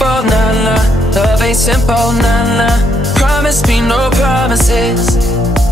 nah, nah. Love ain't simple, nah, nah. Promise me no promises.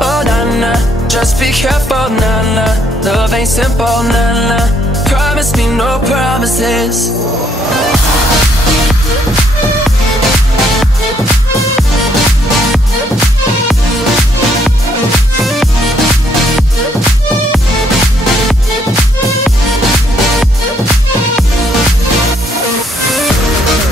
Oh, nah, nah. Just be careful, nah, nah. Love ain't simple, nah, nah. Promise me no promises.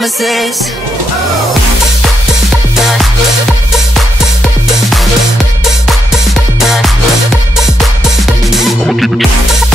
promises. I'ma.